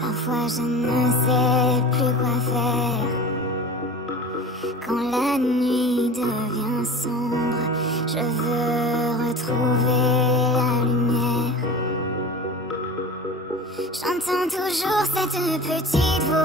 Parfois je ne sais plus quoi faire. Quand la nuit devient sombre, je veux retrouver la lumière. J'entends toujours cette petite voix.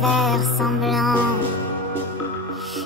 faire semblant.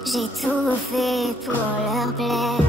J'ai tout fait pour leur plaire,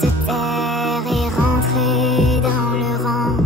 se taire et rentrer dans le rang.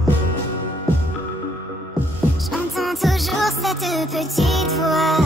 J'entends toujours cette petite voix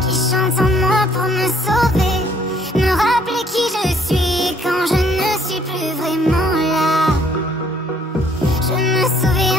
qui chante en moi pour me sauver, me rappeler qui je suis quand je ne suis plus vraiment là. Je me souviens.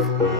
Thank you.